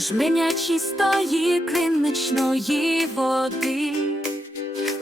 жменя чистої криничної води,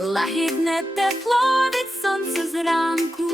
лагідне тепло від сонця зранку,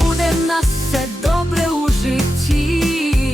буде в нас все добре у житті,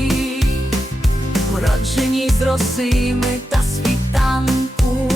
вроджені з росими та світанку,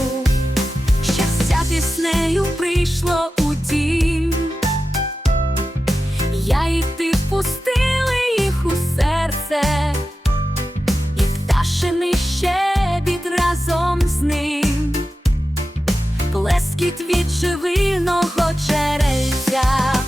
щастя піснею прийшло у дім. Я і ти впустили плескіт від живиного черельця,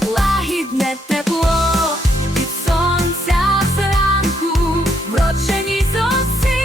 лагідне тепло. Від сонця зранку, вроджені зоси,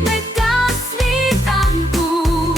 мета світанку,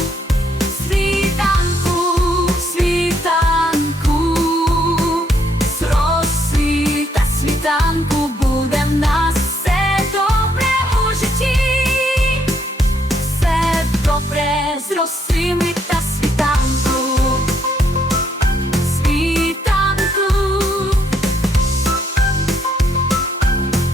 світанку, світанку. З роси та світанку буде в все добре у житті, все добре з та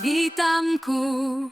Світанку.